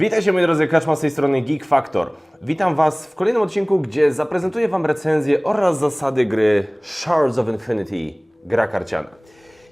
Witajcie moi drodzy, Kaczma z tej strony Geek Factor. Witam Was w kolejnym odcinku, gdzie zaprezentuję Wam recenzję oraz zasady gry Shards of Infinity, gra karciana.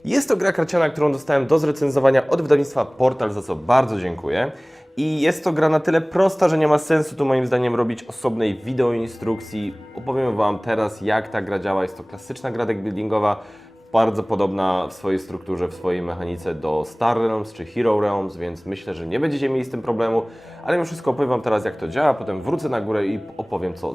Jest to gra karciana, którą dostałem do zrecenzowania od wydawnictwa Portal, za co bardzo dziękuję. I jest to gra na tyle prosta, że nie ma sensu tu moim zdaniem robić osobnej wideoinstrukcji. Opowiem Wam teraz, jak ta gra działa. Jest to klasyczna gra deckbuildingowa, bardzo podobna w swojej strukturze, w swojej mechanice do Star Realms czy Hero Realms, więc myślę, że nie będziecie mieli z tym problemu, ale mimo wszystko opowiem Wam teraz jak to działa, potem wrócę na górę i opowiem co o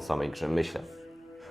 samej grze myślę.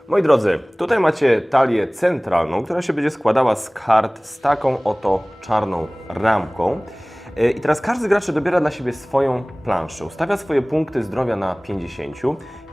Moi drodzy, tutaj macie talię centralną, która się będzie składała z kart z taką oto czarną ramką. I teraz każdy gracz dobiera dla siebie swoją planszę, ustawia swoje punkty zdrowia na 50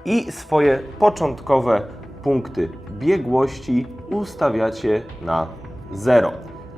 i swoje początkowe punkty biegłości ustawiacie na 0.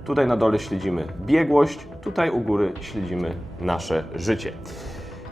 Tutaj na dole śledzimy biegłość, tutaj u góry śledzimy nasze życie.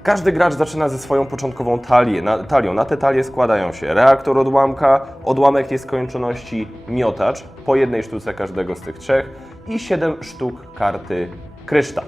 Każdy gracz zaczyna ze swoją początkową talię. Na, talią. Na te talie składają się reaktor odłamka, odłamek nieskończoności, miotacz, po jednej sztuce każdego z tych trzech i 7 sztuk karty kryształ.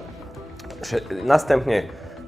Prze- Następnie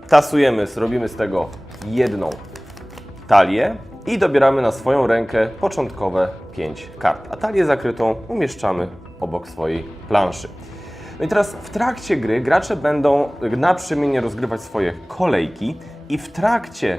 tasujemy, zrobimy z tego jedną talię i dobieramy na swoją rękę początkowe 5 kart. A talię zakrytą umieszczamy obok swojej planszy. No i teraz w trakcie gry gracze będą naprzemiennie rozgrywać swoje kolejki i w trakcie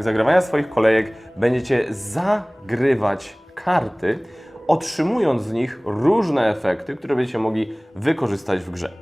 zagrywania swoich kolejek będziecie zagrywać karty, otrzymując z nich różne efekty, które będziecie mogli wykorzystać w grze.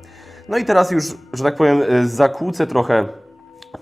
No i teraz już, że tak powiem, zakłócę trochę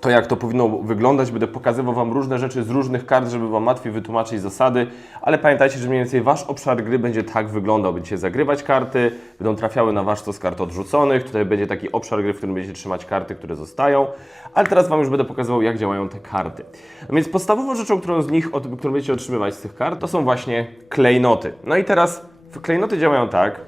to, jak to powinno wyglądać. Będę pokazywał Wam różne rzeczy z różnych kart, żeby Wam łatwiej wytłumaczyć zasady, ale pamiętajcie, że mniej więcej Wasz obszar gry będzie tak wyglądał. Będziecie zagrywać karty, będą trafiały na Wasz stos kart odrzuconych. Tutaj będzie taki obszar gry, w którym będziecie trzymać karty, które zostają. Ale teraz Wam już będę pokazywał, jak działają te karty. No więc podstawową rzeczą, którą z nich, którą będziecie otrzymywać z tych kart, to są właśnie klejnoty. No i teraz Klejnoty działają tak,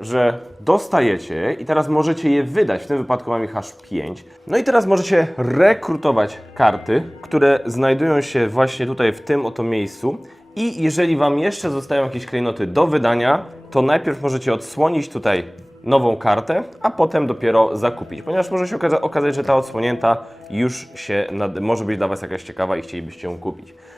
że dostajecie i teraz możecie je wydać. W tym wypadku mam ich aż 5. No i teraz możecie rekrutować karty, które znajdują się właśnie tutaj w tym oto miejscu. I jeżeli Wam jeszcze zostają jakieś klejnoty do wydania, to najpierw możecie odsłonić tutaj nową kartę, a potem dopiero zakupić. Ponieważ może się okaza- okazać, że ta odsłonięta już się może być dla Was jakaś ciekawa i chcielibyście ją kupić.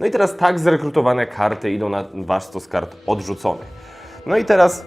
No i teraz tak zrekrutowane karty idą na Wasz stos kart odrzuconych. No i teraz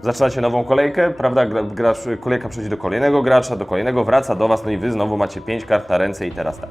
zaczynacie nową kolejkę, prawda? Gra- Gracz, kolejka przechodzi do kolejnego gracza, do kolejnego wraca do Was, no i Wy znowu macie 5 kart na ręce i teraz tak.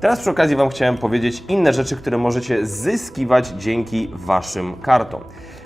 Teraz przy okazji Wam chciałem powiedzieć inne rzeczy, które możecie zyskiwać dzięki Waszym kartom.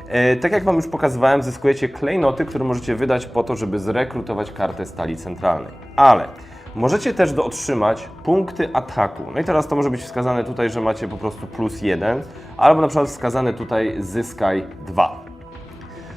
E, tak jak Wam już pokazywałem, zyskujecie klejnoty, które możecie wydać po to, żeby zrekrutować kartę stali centralnej. Ale możecie też do otrzymać punkty ataku. No i teraz to może być wskazane tutaj, że macie po prostu plus 1, albo na przykład wskazane tutaj zyskaj 2.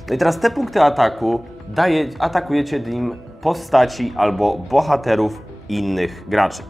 No i teraz te punkty ataku daje, atakujecie nim postaci albo bohaterów innych graczy.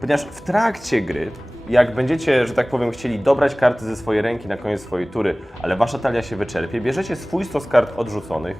Ponieważ w trakcie gry, jak będziecie, że tak powiem, chcieli dobrać karty ze swojej ręki na koniec swojej tury, ale wasza talia się wyczerpie, bierzecie swój stos kart odrzuconych,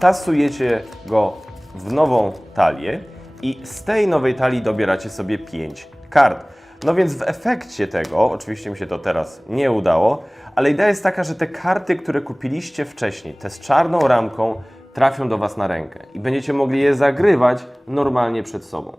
tasujecie go w nową talię i z tej nowej talii dobieracie sobie 5 kart. No więc w efekcie tego, oczywiście mi się to teraz nie udało, ale idea jest taka, że te karty, które kupiliście wcześniej, te z czarną ramką, trafią do Was na rękę i będziecie mogli je zagrywać normalnie przed sobą.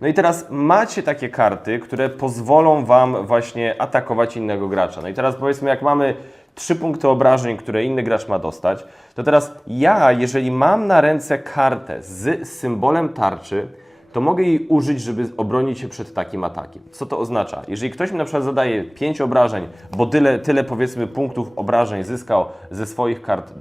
No i teraz macie takie karty, które pozwolą Wam właśnie atakować innego gracza. No i teraz powiedzmy, jak mamy trzy punkty obrażeń, które inny gracz ma dostać, to teraz ja, jeżeli mam na ręce kartę z symbolem tarczy, to mogę jej użyć, żeby obronić się przed takim atakiem. Co to oznacza? Jeżeli ktoś mi na przykład zadaje 5 obrażeń, bo tyle, tyle powiedzmy punktów obrażeń zyskał ze swoich kart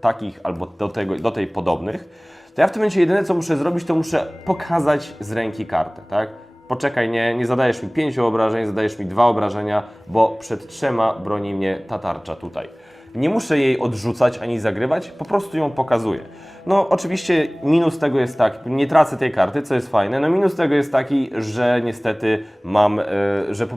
takich albo do, tego, do tej podobnych, to ja w tym momencie jedyne co muszę zrobić, to muszę pokazać z ręki kartę, tak? Poczekaj, nie, nie zadajesz mi 5 obrażeń, zadajesz mi dwa obrażenia, bo przed trzema broni mnie ta tarcza tutaj. Nie muszę jej odrzucać ani zagrywać, po prostu ją pokazuję. No, oczywiście minus tego jest taki, nie tracę tej karty, co jest fajne. No, minus tego jest taki, że niestety mam, e, że po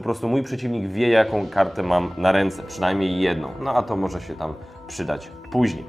prostu mój przeciwnik wie, jaką kartę mam na ręce, przynajmniej jedną. No, a to może się tam przydać później.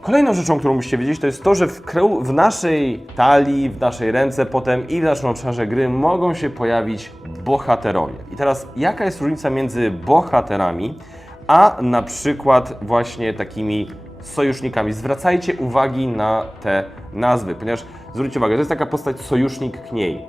Kolejną rzeczą, którą musicie wiedzieć, to jest to, że w, w naszej talii, w naszej ręce potem i w naszym obszarze gry mogą się pojawić bohaterowie. I teraz jaka jest różnica między bohaterami, a na przykład właśnie takimi sojusznikami? Zwracajcie uwagi na te nazwy, ponieważ zwróćcie uwagę, to jest taka postać sojusznik Kniej.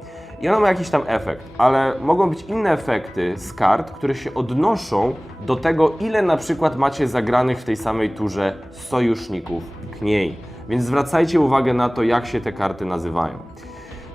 i ona ma jakiś tam efekt, ale mogą być inne efekty z kart, które się odnoszą do tego, ile na przykład macie zagranych w tej samej turze sojuszników kniei. Więc zwracajcie uwagę na to, jak się te karty nazywają.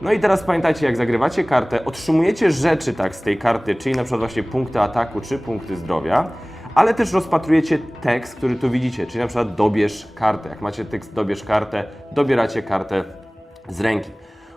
No i teraz pamiętajcie, jak zagrywacie kartę, otrzymujecie rzeczy tak z tej karty, czyli na przykład właśnie punkty ataku czy punkty zdrowia, ale też rozpatrujecie tekst, który tu widzicie, czyli na przykład dobierz kartę. Jak macie tekst dobierz kartę, dobieracie kartę z ręki.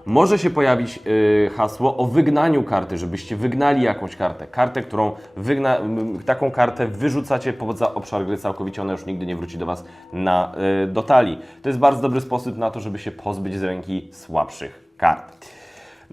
Może się pojawić yy, hasło o wygnaniu karty, żebyście wygnali jakąś kartę. Kartę, którą wygna, m, taką kartę wyrzucacie poza obszar gry całkowicie, ona już nigdy nie wróci do Was na, yy, do talii. To jest bardzo dobry sposób na to, żeby się pozbyć z ręki słabszych kart.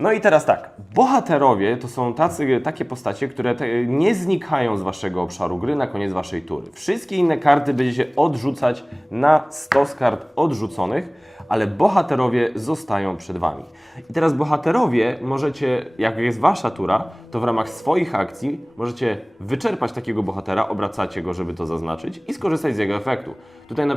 No i teraz tak, bohaterowie to są tacy, takie postacie, które te, nie znikają z waszego obszaru gry na koniec waszej tury. Wszystkie inne karty będziecie odrzucać na stos kart odrzuconych, ale bohaterowie zostają przed wami. I teraz bohaterowie możecie, jak jest wasza tura, to w ramach swoich akcji możecie wyczerpać takiego bohatera, obracacie go, żeby to zaznaczyć i skorzystać z jego efektu. Tutaj na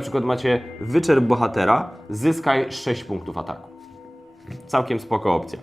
przykład macie wyczerp bohatera, zyskaj 6 punktów ataku. Całkiem spoko opcja.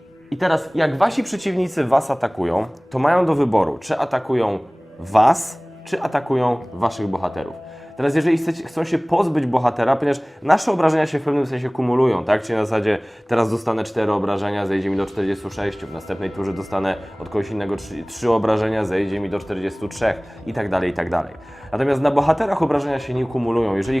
I teraz, jak wasi przeciwnicy was atakują, to mają do wyboru, czy atakują was, czy atakują waszych bohaterów. Teraz, jeżeli chcecie, chcą się pozbyć bohatera, ponieważ nasze obrażenia się w pewnym sensie kumulują, tak? Czyli na zasadzie teraz dostanę 4 obrażenia, zejdzie mi do 46, w następnej turze dostanę od kogoś innego 3, 3 obrażenia, zejdzie mi do 43 i tak dalej, i tak dalej. Natomiast na bohaterach obrażenia się nie kumulują. Jeżeli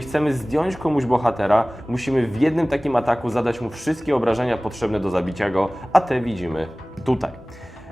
chcemy zdjąć komuś bohatera, musimy w jednym takim ataku zadać mu wszystkie obrażenia potrzebne do zabicia go, a te widzimy tutaj.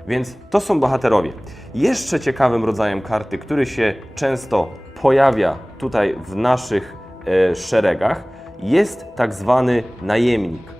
Więc to są bohaterowie. Jeszcze ciekawym rodzajem karty, który się często pojawia tutaj w naszych e, szeregach, jest tak zwany najemnik.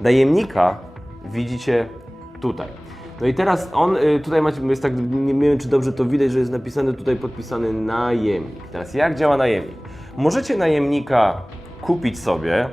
Najemnika widzicie tutaj. No i teraz on, y, tutaj macie, jest tak, nie wiem czy dobrze to widać, że jest napisane tutaj podpisany najemnik. Teraz jak działa najemnik? Możecie najemnika kupić sobie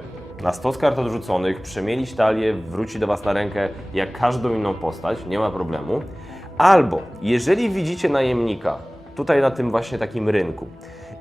na 100 kart odrzuconych, przemielić talię, wróci do Was na rękę jak każdą inną postać, nie ma problemu. Albo jeżeli widzicie najemnika tutaj na tym właśnie takim rynku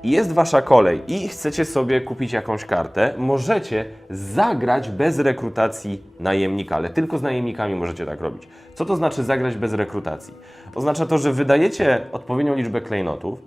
i jest Wasza kolej i chcecie sobie kupić jakąś kartę, możecie zagrać bez rekrutacji najemnika, ale tylko z najemnikami możecie tak robić. Co to znaczy zagrać bez rekrutacji? Oznacza to, że wydajecie odpowiednią liczbę klejnotów,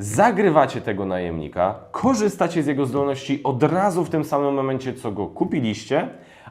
zagrywacie tego najemnika, korzystacie z jego zdolności od razu w tym samym momencie, co go kupiliście,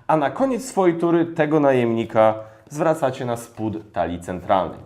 a na koniec swojej tury tego najemnika zwracacie na spód talii centralnej.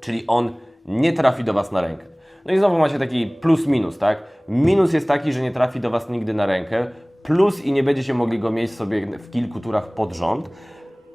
Czyli on nie trafi do Was na rękę. No i znowu macie taki plus minus, tak? Minus jest taki, że nie trafi do Was nigdy na rękę, plus i nie będziecie mogli go mieć sobie w kilku turach pod rząd,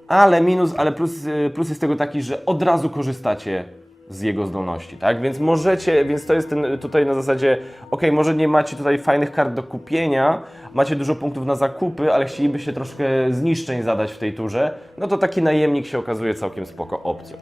ale minus, ale plus, y, plus jest tego taki, że od razu korzystacie z jego zdolności, tak? Więc możecie, więc to jest ten tutaj na zasadzie, ok, może nie macie tutaj fajnych kart do kupienia, macie dużo punktów na zakupy, ale chcielibyście troszkę zniszczeń zadać w tej turze, no to taki najemnik się okazuje całkiem spoko opcją.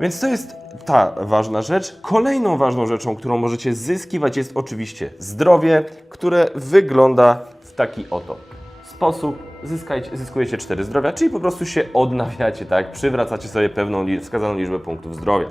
Więc to jest ta ważna rzecz. Kolejną ważną rzeczą, którą możecie zyskiwać jest oczywiście zdrowie, które wygląda w taki oto sposób. Zyskajcie, zyskujecie 4 zdrowia, czyli po prostu się odnawiacie, tak? Przywracacie sobie pewną wskazaną liczbę punktów zdrowia.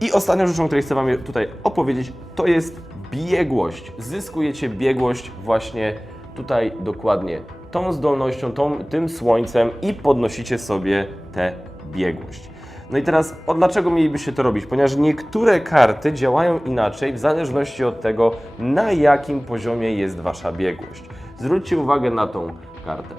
I ostatnią rzeczą, o której chcę Wam tutaj opowiedzieć, to jest biegłość. Zyskujecie biegłość właśnie tutaj dokładnie tą zdolnością, tą, tym słońcem i podnosicie sobie tę biegłość. No i teraz, o dlaczego mielibyście to robić? Ponieważ niektóre karty działają inaczej w zależności od tego, na jakim poziomie jest Wasza biegłość. Zwróćcie uwagę na tą kartę.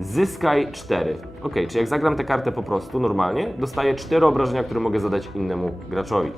Zyskaj 4. Ok, czyli jak zagram tę kartę po prostu normalnie, dostaję 4 obrażenia, które mogę zadać innemu graczowi.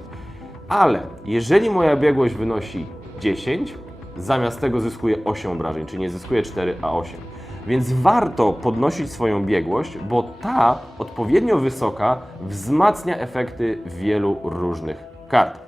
Ale jeżeli moja biegłość wynosi 10, zamiast tego zyskuję 8 obrażeń, czyli nie zyskuję 4, a 8. Więc warto podnosić swoją biegłość, bo ta odpowiednio wysoka wzmacnia efekty wielu różnych kart.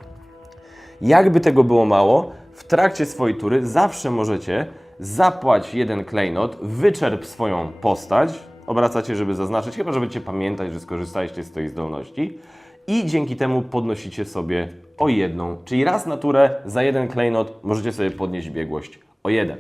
Jakby tego było mało, w trakcie swojej tury zawsze możecie zapłać jeden klejnot, wyczerp swoją postać, obracacie, żeby zaznaczyć, chyba że będziecie pamiętać, że skorzystaliście z tej zdolności i dzięki temu podnosicie sobie o jedną, czyli raz na turę za jeden klejnot możecie sobie podnieść biegłość o jeden.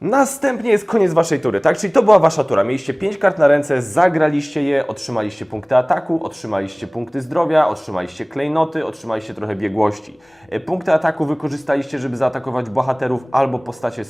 Następnie jest koniec waszej tury, tak? Czyli to była wasza tura. Mieliście 5 kart na ręce, zagraliście je, otrzymaliście punkty ataku, otrzymaliście punkty zdrowia, otrzymaliście klejnoty, otrzymaliście trochę biegłości. E, Punkty ataku wykorzystaliście, żeby zaatakować bohaterów albo postacie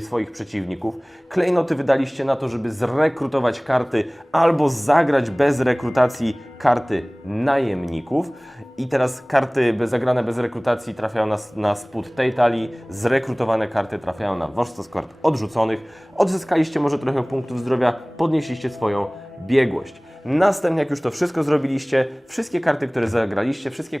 swoich przeciwników. Klejnoty wydaliście na to, żeby zrekrutować karty albo zagrać bez rekrutacji karty najemników. I teraz karty zagrane bez rekrutacji trafiają na, na spód tej talii, zrekrutowane karty trafiają na wasz stos kart odrzuconych. Odzyskaliście może trochę punktów zdrowia, podnieśliście swoją biegłość. Następnie, jak już to wszystko zrobiliście, wszystkie karty, które zagraliście, wszystkie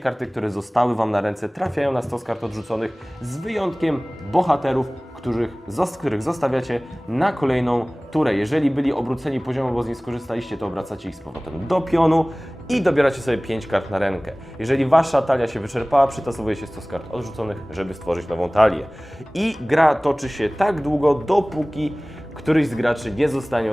karty, które zostały Wam na ręce, trafiają na stos kart odrzuconych, z wyjątkiem bohaterów, których, których zostawiacie na kolejną turę. Jeżeli byli obróceni poziomem, bo z nich skorzystaliście, to obracacie ich z powrotem do pionu i dobieracie sobie 5 kart na rękę. Jeżeli Wasza talia się wyczerpała, przytasowuje się stos kart odrzuconych, żeby stworzyć nową talię. I gra toczy się tak długo, dopóki któryś z graczy nie zostanie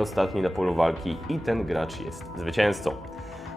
ostatni na polu walki i ten gracz jest zwycięzcą.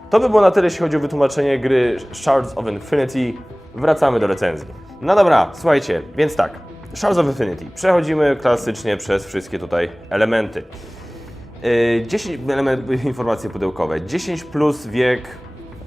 To by było na tyle, jeśli chodzi o wytłumaczenie gry Shards of Infinity. Wracamy do recenzji. No dobra, słuchajcie, więc tak. Shards of Infinity. Przechodzimy klasycznie przez wszystkie tutaj elementy. Yy, 10 element, informacje pudełkowe. 10 plus wiek,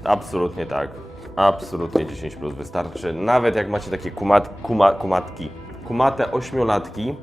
absolutnie tak. Absolutnie 10 plus wystarczy. Nawet jak macie takie kumat, kuma, kumatki, kumate ośmiolatki,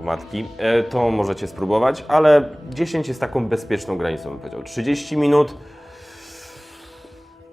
kumatki, e, to możecie spróbować, ale 10 jest taką bezpieczną granicą, bym powiedział. 30 minut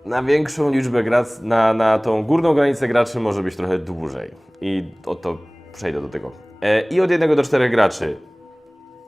na większą liczbę grac, na, na tą górną granicę graczy może być trochę dłużej. I oto przejdę do tego. E, I od jednego do czterech graczy.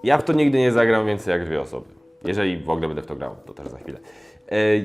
Ja w to nigdy nie zagram więcej jak dwie osoby. Jeżeli w ogóle będę w to grał, to też za chwilę. E,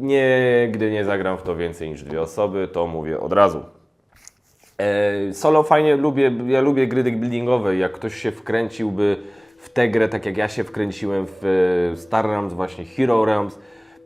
Nigdy nie zagram w to więcej niż dwie osoby, to mówię od razu. E, Solo fajnie lubię, ja lubię gry deck buildingowe. Jak ktoś się wkręciłby w tę grę, tak jak ja się wkręciłem w e, Star Realms, właśnie Hero Realms,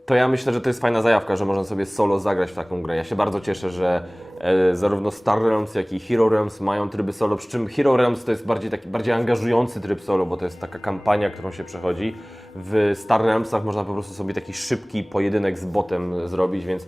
to ja myślę, że to jest fajna zajawka, że można sobie solo zagrać w taką grę. Ja się bardzo cieszę, że e, zarówno Star Realms, jak i Hero Realms mają tryby solo, przy czym Hero Realms to jest bardziej taki bardziej angażujący tryb solo, bo to jest taka kampania, którą się przechodzi. W Star Realmsach można po prostu sobie taki szybki pojedynek z botem zrobić, więc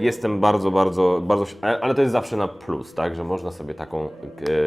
Jestem bardzo, bardzo, bardzo, ale ale to jest zawsze na plus, tak, że można sobie taką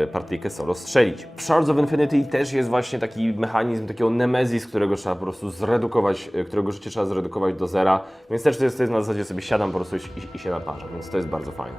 e, partyjkę solo strzelić. W Shards of Infinity też jest właśnie taki mechanizm takiego Nemezis, którego trzeba po prostu zredukować, e, którego życie trzeba zredukować do zera, więc też to jest, to jest na zasadzie sobie siadam po prostu i, i, się naparzam, więc to jest bardzo fajne.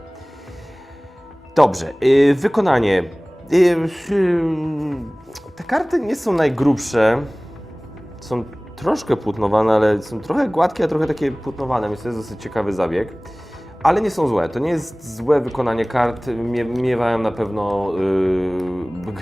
Dobrze, y, wykonanie. Y, y, te karty nie są najgrubsze, są troszkę płótnowane, ale są trochę gładkie, a trochę takie płótnowane, więc to jest dosyć ciekawy zabieg. Ale nie są złe. To nie jest złe wykonanie kart. Mie miewałem na pewno,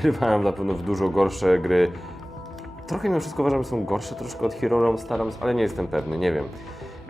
yy, na pewno w dużo gorsze gry. Trochę mimo wszystko uważam, że są gorsze troszkę od Hero Realms, Star Realms, ale nie jestem pewny, nie wiem.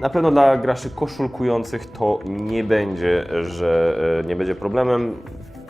Na pewno dla graczy koszulkujących to nie będzie, że e, nie będzie problemem.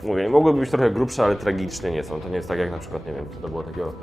Mówię, mogłyby być trochę grubsze, ale tragicznie nie są. To nie jest tak jak na przykład, nie wiem, co to było takiego,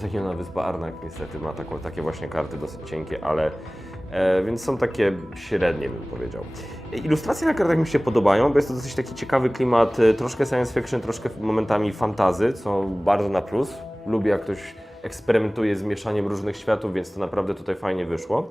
takiego na Wyspa Arnak, niestety ma taką, takie właśnie karty dosyć cienkie, ale e, więc są takie średnie, bym powiedział. Ilustracje na kartach mi się podobają, bo jest to dosyć taki ciekawy klimat, e, troszkę science fiction, troszkę momentami fantazy, co bardzo na plus. Lubię jak ktoś eksperymentuje z mieszaniem różnych światów, więc to naprawdę tutaj fajnie wyszło.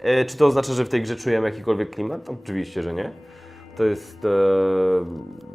E, Czy to oznacza, że w tej grze czujemy jakikolwiek klimat? Oczywiście, że nie. To jest, e,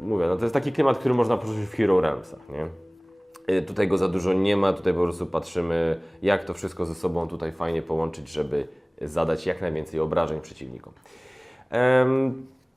mówię, no to jest taki klimat, który można poczuć w Hero Realmsach, nie? E, Tutaj go za dużo nie ma, tutaj po prostu patrzymy, jak to wszystko ze sobą tutaj fajnie połączyć, żeby zadać jak najwięcej obrażeń przeciwnikom.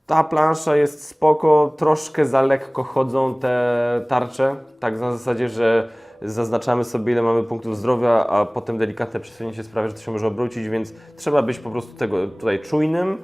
Ta plansza jest spoko, troszkę za lekko chodzą te tarcze, tak na zasadzie, że zaznaczamy sobie ile mamy punktów zdrowia, a potem delikatne przesunięcie sprawia, że to się może obrócić, więc trzeba być po prostu tego tutaj czujnym.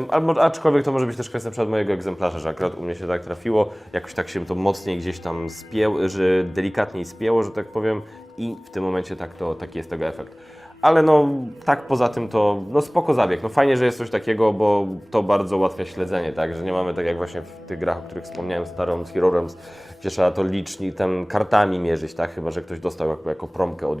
Albo, aczkolwiek to może być też kwestia przykład mojego egzemplarza, że akurat u mnie się tak trafiło, jakoś tak się to mocniej gdzieś tam spięło, że delikatniej spięło, że tak powiem i w tym momencie tak to, taki jest tego efekt. Ale no, tak poza tym to, no spoko zabieg. No fajnie, że jest coś takiego, bo to bardzo ułatwia śledzenie, tak? Że nie mamy tak jak właśnie w tych grach, o których wspomniałem, starą z Hero Realms, gdzie trzeba to licznik tam kartami mierzyć, tak? Chyba, że ktoś dostał jako, jako promkę od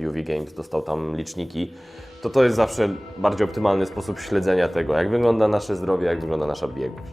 UV Games, dostał tam liczniki. To to jest zawsze bardziej optymalny sposób śledzenia tego, jak wygląda nasze zdrowie, jak wygląda nasza biegłość.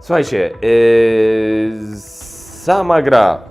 Słuchajcie, yy, sama gra.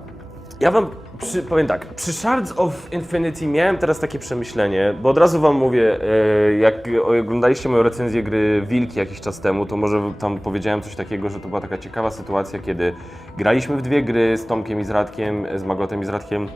Ja Wam Przy, powiem tak, przy Shards of Infinity miałem teraz takie przemyślenie, bo od razu wam mówię, e, jak oglądaliście moją recenzję gry Wilki jakiś czas temu, to może tam powiedziałem coś takiego, że to była taka ciekawa sytuacja, kiedy graliśmy w dwie gry z Tomkiem i z Radkiem, z Magotem i z Radkiem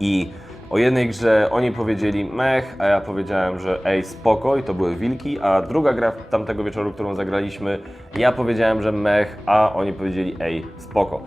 i o jednej grze oni powiedzieli mech, a ja powiedziałem, że ej spoko i to były Wilki, a druga gra tamtego wieczoru, którą zagraliśmy, ja powiedziałem, że mech, a oni powiedzieli ej spoko.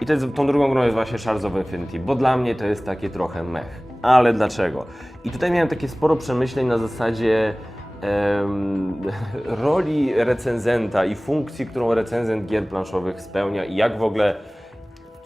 I to jest, tą drugą grą jest właśnie Shards of Infinity, bo dla mnie to jest takie trochę mech. Ale dlaczego? I tutaj miałem takie sporo przemyśleń na zasadzie em, roli recenzenta i funkcji, którą recenzent gier planszowych spełnia i jak w ogóle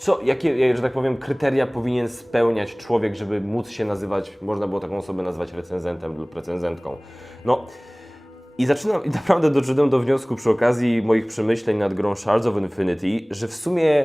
co, jakie, że tak powiem, kryteria powinien spełniać człowiek, żeby móc się nazywać, można było taką osobę nazwać recenzentem lub recenzentką. No i zaczynam, i naprawdę doszedłem do wniosku przy okazji moich przemyśleń nad grą Shards of Infinity, że w sumie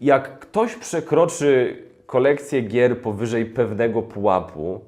jak ktoś przekroczy kolekcję gier powyżej pewnego pułapu,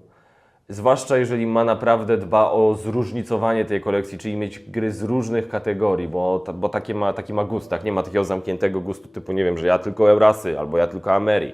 Zwłaszcza jeżeli ma naprawdę dba o zróżnicowanie tej kolekcji, czyli mieć gry z różnych kategorii, bo, bo takie ma, taki ma gust, tak? Nie ma takiego zamkniętego gustu typu, nie wiem, że ja tylko Eurasy albo ja tylko Ameri.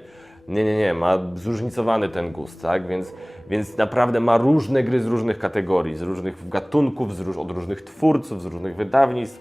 Nie, nie, nie, ma zróżnicowany ten gust, tak? Więc, więc naprawdę ma różne gry z różnych kategorii, z różnych gatunków, z róż, od różnych twórców, z różnych wydawnictw.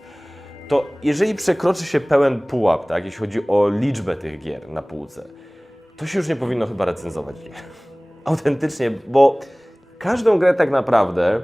To jeżeli przekroczy się pełen pułap, tak? Jeśli chodzi o liczbę tych gier na półce, to się już nie powinno chyba recenzować gier. Autentycznie, bo każdą grę tak naprawdę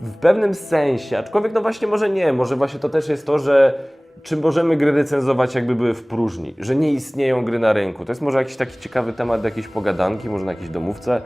w pewnym sensie, aczkolwiek no właśnie może nie, może właśnie to też jest to, że czy możemy gry recenzować jakby były w próżni, że nie istnieją gry na rynku. To jest może jakiś taki ciekawy temat jakiejś pogadanki, może na jakiejś domówce,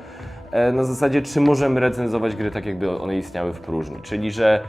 e, na zasadzie czy możemy recenzować gry tak jakby one istniały w próżni, czyli że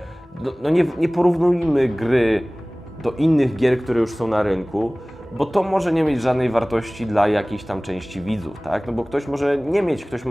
no, no nie, nie porównujmy gry do innych gier, które już są na rynku, bo to może nie mieć żadnej wartości dla jakiejś tam części widzów, tak? No bo ktoś może nie mieć ktoś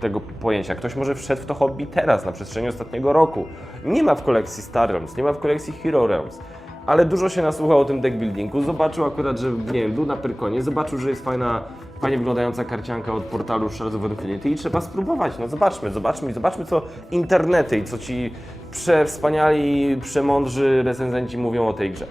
tego pojęcia, ktoś może wszedł w to hobby teraz, na przestrzeni ostatniego roku. Nie ma w kolekcji Star Realms, nie ma w kolekcji Hero Realms, ale dużo się nasłuchał o tym deck buildingu, zobaczył akurat, że nie wiem, był na Pyrkonie, zobaczył, że jest fajna, fajnie wyglądająca karcianka od portalu Shards of Infinity i trzeba spróbować, no zobaczmy, zobaczmy, zobaczmy co internety i co ci przewspaniali, przemądrzy recenzenci mówią o tej grze.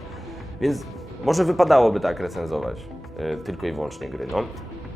Więc może wypadałoby tak recenzować y, tylko i wyłącznie gry, no.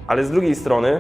Ale z drugiej strony,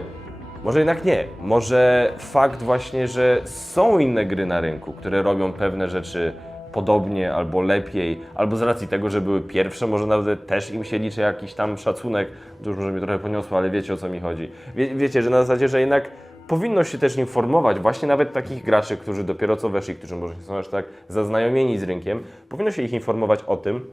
może jednak nie. Może fakt właśnie, że są inne gry na rynku, które robią pewne rzeczy podobnie albo lepiej, albo z racji tego, że były pierwsze, może nawet też im się liczy jakiś tam szacunek, to już może mnie trochę poniosło, ale wiecie o co mi chodzi. Wie, wiecie, że na zasadzie, że jednak powinno się też informować, właśnie nawet takich graczy, którzy dopiero co weszli, którzy może są aż tak zaznajomieni z rynkiem, powinno się ich informować o tym,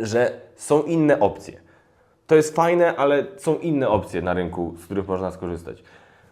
że są inne opcje. To jest fajne, ale są inne opcje na rynku, z których można skorzystać.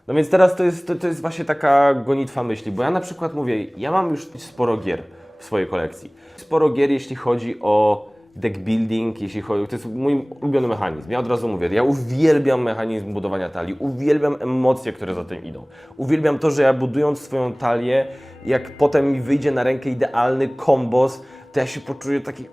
No więc teraz to jest, to, to jest właśnie taka gonitwa myśli, bo ja na przykład mówię, ja mam już sporo gier w swojej kolekcji. Sporo gier, jeśli chodzi o deck building, jeśli chodzi, to jest mój ulubiony mechanizm. Ja od razu mówię, ja uwielbiam mechanizm budowania talii, uwielbiam emocje, które za tym idą. Uwielbiam to, że ja budując swoją talię, jak potem mi wyjdzie na rękę idealny kombos, to ja się poczuję taki,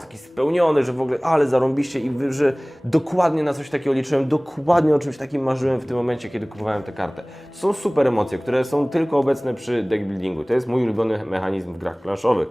taki spełniony, że w ogóle, ale zarąbiście i że dokładnie na coś takiego liczyłem, dokładnie o czymś takim marzyłem w tym momencie, kiedy kupowałem tę kartę. To są super emocje, które są tylko obecne przy deck buildingu. To jest mój ulubiony mechanizm w grach planszowych.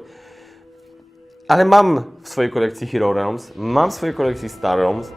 Ale mam w swojej kolekcji Hero Realms, mam w swojej kolekcji Star Realms,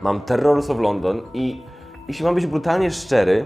mam Terrors of London i jeśli mam być brutalnie szczery,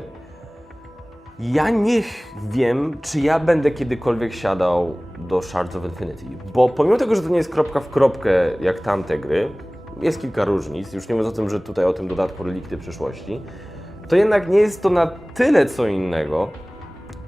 ja nie ch- wiem, czy ja będę kiedykolwiek siadał do Shards of Infinity, bo pomimo tego, że to nie jest kropka w kropkę jak tamte gry, jest kilka różnic, już nie mówiąc o tym, że tutaj o tym dodatku relikty przyszłości, to jednak nie jest to na tyle co innego,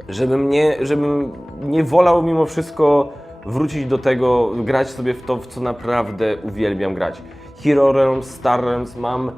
żebym nie, żebym nie wolał mimo wszystko wrócić do tego, grać sobie w to, w co naprawdę uwielbiam grać. Hero Realms, Star Realms mam,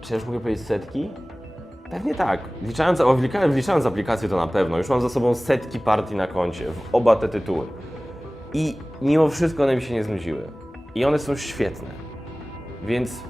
czy ja już mogę powiedzieć setki? Pewnie tak. Wliczając, wliczając, aplikację to na pewno. Już mam za sobą setki partii na koncie w oba te tytuły. I mimo wszystko one mi się nie znudziły. I one są świetne. Więc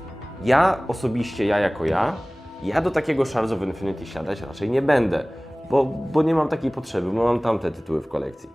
ja osobiście, ja jako ja, ja do takiego Shards of Infinity siadać raczej nie będę, bo, bo nie mam takiej potrzeby, bo mam tamte tytuły w kolekcji.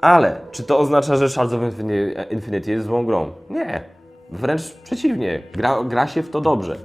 Ale czy to oznacza, że Shards of Infini- Infinity jest złą grą? Nie. Wręcz przeciwnie. Gra, gra się w to dobrze.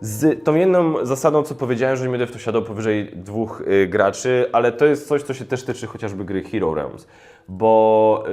Z tą jedną zasadą, co powiedziałem, że nie będę w to siadał powyżej dwóch y, graczy, ale to jest coś, co się też tyczy chociażby gry Hero Realms. Bo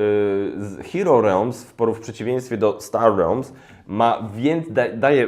y, Hero Realms, w, w przeciwieństwie do Star Realms, ma więc, da, daje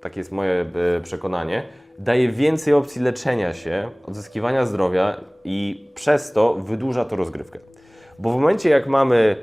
takie jest moje e, przekonanie, daje więcej opcji leczenia się, odzyskiwania zdrowia i przez to wydłuża to rozgrywkę. Bo w momencie jak mamy,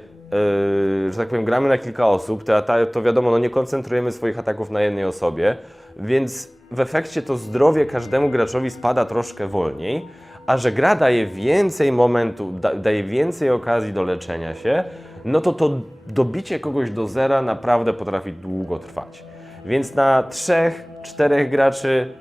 że tak powiem, gramy na kilka osób, to, to, to wiadomo, no nie koncentrujemy swoich ataków na jednej osobie, więc w efekcie to zdrowie każdemu graczowi spada troszkę wolniej, a że gra daje więcej momentu, da, daje więcej okazji do leczenia się, no to to dobicie kogoś do zera naprawdę potrafi długo trwać. Więc na trzech, czterech graczy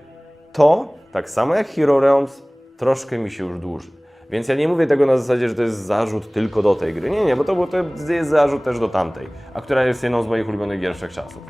to, tak samo jak Hero Realms, troszkę mi się już dłuży. Więc ja nie mówię tego na zasadzie, że to jest zarzut tylko do tej gry. Nie, nie, bo to, bo to jest zarzut też do tamtej, a która jest jedną z moich ulubionych gier wszechczasów.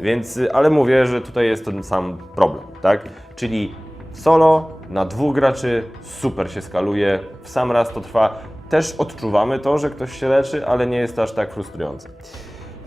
Więc, y, ale mówię, że tutaj jest ten sam problem, tak? Czyli solo na dwóch graczy super się skaluje, w sam raz to trwa. Też odczuwamy to, że ktoś się leczy, ale nie jest to aż tak frustrujące.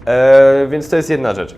Eee, więc to jest jedna rzecz.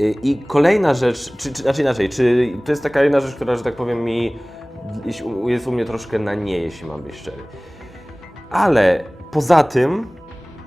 Y, I kolejna rzecz, czy, czy znaczy inaczej, czy to jest taka jedna rzecz, która, że tak powiem, mi jest u- mnie troszkę na nie, jeśli mam być szczery. Ale poza tym,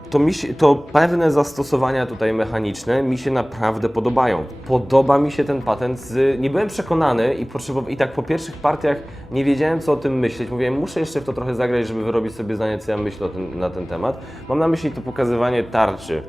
to, mi się, to pewne zastosowania tutaj mechaniczne mi się naprawdę podobają. Podoba mi się ten patent. Z, nie byłem przekonany i, i tak po pierwszych partiach nie wiedziałem, co o tym myśleć. Mówiłem, muszę jeszcze w to trochę zagrać, żeby wyrobić sobie zdanie, co ja myślę tym, na ten temat. Mam na myśli to pokazywanie tarczy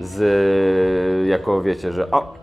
z, jako wiecie, że o,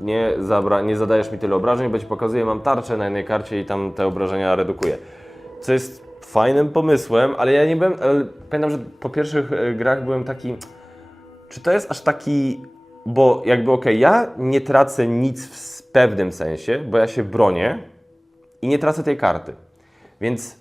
nie, zabra, nie zadajesz mi tyle obrażeń, bo ci pokazuję, mam tarczę na jednej karcie i tam te obrażenia redukuję. Co jest fajnym pomysłem, ale ja nie byłem, ale pamiętam, że po pierwszych e, grach byłem taki, czy to jest aż taki, bo jakby okej, ja nie tracę nic w pewnym sensie, bo ja się bronię i nie tracę tej karty. Więc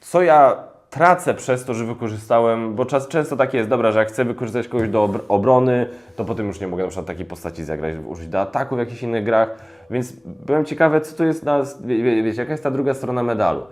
co ja tracę przez to, że wykorzystałem, bo czas, często tak jest, dobra, że jak chcę wykorzystać kogoś do obr- obrony, to potem już nie mogę na przykład takiej postaci zagrać, użyć do ataku w jakichś innych grach, więc byłem ciekawy, co to jest, na, wie, wie, wiecie, jaka jest ta druga strona medalu.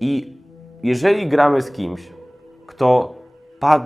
I jeżeli gramy z kimś, kto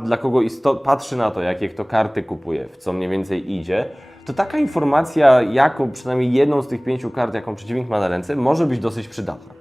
dla kogo patrzy na to, jakie kto karty kupuje, w co mniej więcej idzie, to taka informacja, jaką przynajmniej jedną z tych pięciu kart, jaką przeciwnik ma na ręce, może być dosyć przydatna.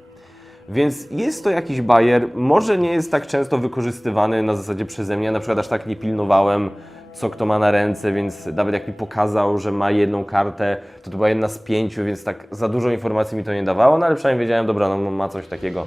Więc jest to jakiś bajer, może nie jest tak często wykorzystywany na zasadzie przeze mnie, na przykład aż tak nie pilnowałem, co kto ma na ręce, więc nawet jak mi pokazał, że ma jedną kartę, to to była jedna z pięciu, więc tak za dużo informacji mi to nie dawało, no ale przynajmniej wiedziałem, dobra, no ma coś takiego,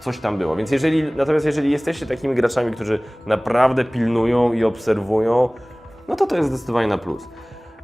coś tam było. Więc jeżeli, natomiast jeżeli jesteście takimi graczami, którzy naprawdę pilnują i obserwują, no to to jest zdecydowanie na plus.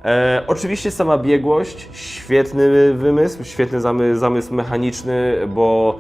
E, oczywiście sama biegłość, świetny wymysł, świetny zamy, zamysł mechaniczny, bo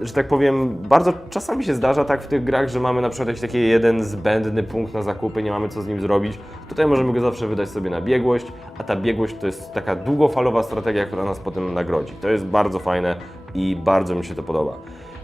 że tak powiem, bardzo czasami się zdarza tak w tych grach, że mamy na przykład jakiś taki jeden zbędny punkt na zakupy, nie mamy co z nim zrobić. Tutaj możemy go zawsze wydać sobie na biegłość, a ta biegłość to jest taka długofalowa strategia, która nas potem nagrodzi. To jest bardzo fajne i bardzo mi się to podoba.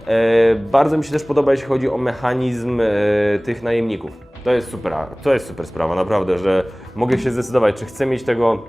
E, bardzo mi się też podoba, jeśli chodzi o mechanizm e, tych najemników. To jest super, to jest super sprawa, naprawdę, że mogę się zdecydować, czy chcę mieć tego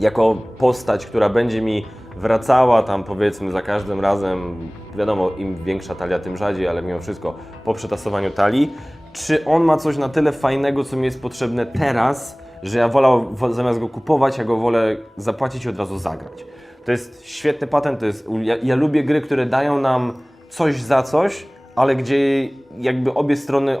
jako postać, która będzie mi wracała tam powiedzmy za każdym razem, wiadomo, im większa talia, tym rzadziej, ale mimo wszystko po przetasowaniu talii, czy on ma coś na tyle fajnego, co mi jest potrzebne teraz, że ja wolał, wo- zamiast go kupować, ja go wolę zapłacić i od razu zagrać. To jest świetny patent, to jest, ja, ja lubię gry, które dają nam coś za coś, ale gdzie jakby obie strony,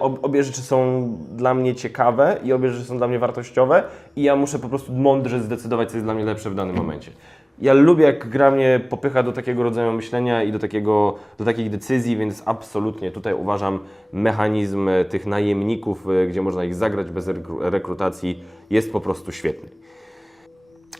ob, obie rzeczy są dla mnie ciekawe i obie rzeczy są dla mnie wartościowe i ja muszę po prostu mądrze zdecydować, co jest dla mnie lepsze w danym momencie. Ja lubię, jak gra mnie popycha do takiego rodzaju myślenia i do, takiego, do takich decyzji, więc absolutnie tutaj uważam mechanizm e, tych najemników, e, gdzie można ich zagrać bez rekru- rekrutacji, jest po prostu świetny.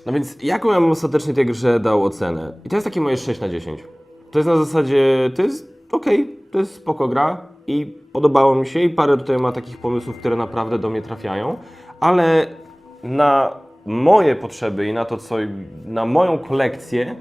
No więc jaką ja bym ostatecznie tej grze dał ocenę? I to jest takie moje 6 na 10. To jest na zasadzie, to jest okej, to jest spoko gra i podobało mi się i parę tutaj ma takich pomysłów, które naprawdę do mnie trafiają, ale na moje potrzeby i na to, co, na moją kolekcję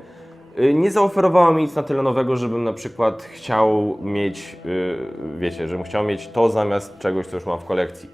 y, nie zaoferowała mi nic na tyle nowego, żebym na przykład chciał mieć, y, wiecie, żebym chciał mieć to zamiast czegoś, co już mam w kolekcji.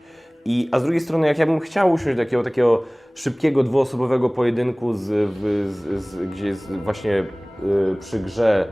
I, a z drugiej strony, jak ja bym chciał usiąść do takiego, takiego szybkiego, dwuosobowego pojedynku, z, w, z, z, gdzie jest właśnie y, przy grze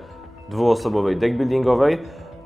dwuosobowej deckbuildingowej,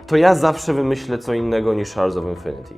to ja zawsze wymyślę co innego niż Shards of Infinity.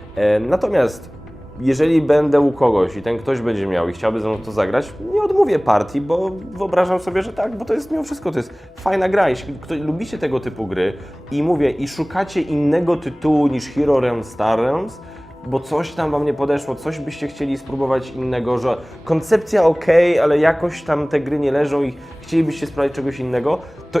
E, natomiast jeżeli będę u kogoś i ten ktoś będzie miał i chciałby ze mną to zagrać, nie odmówię partii, bo wyobrażam sobie, że tak, bo to jest mimo wszystko, to jest fajna gra. Jeśli ktoś, lubicie tego typu gry i mówię, i szukacie innego tytułu niż Hero Realms, Star Realms, bo coś tam Wam nie podeszło, coś byście chcieli spróbować innego, że koncepcja ok, ale jakoś tam te gry nie leżą i chcielibyście sprawdzić czegoś innego, to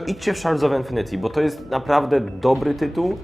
idźcie w Shards of Infinity, bo to jest naprawdę dobry tytuł,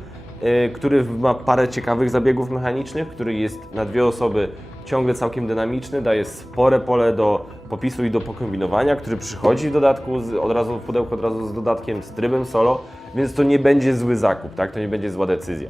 który ma parę ciekawych zabiegów mechanicznych, który jest na dwie osoby ciągle całkiem dynamiczny, daje spore pole do popisu i do pokombinowania, który przychodzi w dodatku, z, od razu w pudełku, od razu z dodatkiem, z trybem solo, więc to nie będzie zły zakup, tak? To nie będzie zła decyzja.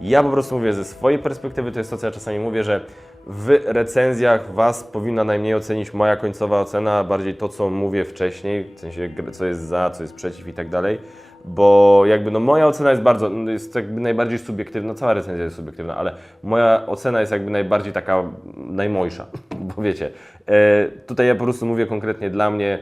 Ja po prostu mówię ze swojej perspektywy, to jest to, co ja czasami mówię, że w recenzjach Was powinna najmniej ocenić moja końcowa ocena, bardziej to, co mówię wcześniej, w sensie co jest za, co jest przeciw i tak dalej, bo jakby no moja ocena jest bardzo, no jest jakby najbardziej subiektywna, cała recenzja jest subiektywna, ale moja ocena jest jakby najbardziej taka najmojsza, bo wiecie, e, tutaj ja po prostu mówię konkretnie dla mnie,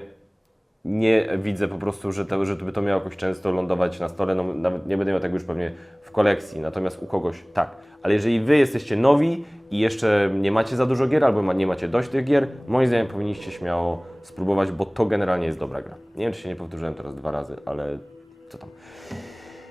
nie widzę po prostu, że to, że by to miało jakoś często lądować na stole, no nawet nie będę miał tego już pewnie w kolekcji, natomiast u kogoś tak. Ale jeżeli Wy jesteście nowi i jeszcze nie macie za dużo gier, albo nie macie dość tych gier, moim zdaniem powinniście śmiało spróbować, bo to generalnie jest dobra gra. Nie wiem, czy się nie powtórzyłem teraz dwa razy, ale co tam.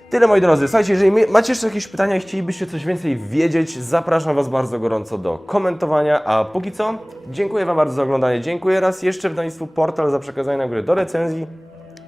Tyle moi drodzy. Słuchajcie, jeżeli macie jeszcze jakieś pytania i chcielibyście coś więcej wiedzieć, zapraszam Was bardzo gorąco do komentowania. A póki co, dziękuję Wam bardzo za oglądanie. Dziękuję raz jeszcze wydawnictwu Portal za przekazanie nam do recenzji.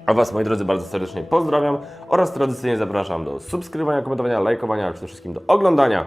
A Was, moi drodzy, bardzo serdecznie pozdrawiam oraz tradycyjnie zapraszam do subskrybowania, komentowania, lajkowania, ale przede wszystkim do oglądania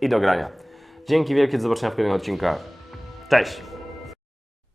i do grania. Dzięki wielkie, do zobaczenia w kolejnych odcinkach. Cześć!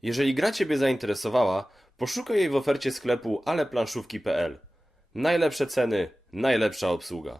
Jeżeli gra Ciebie zainteresowała, poszukaj jej w ofercie sklepu aleplanszówki.pl. Najlepsze ceny, najlepsza obsługa.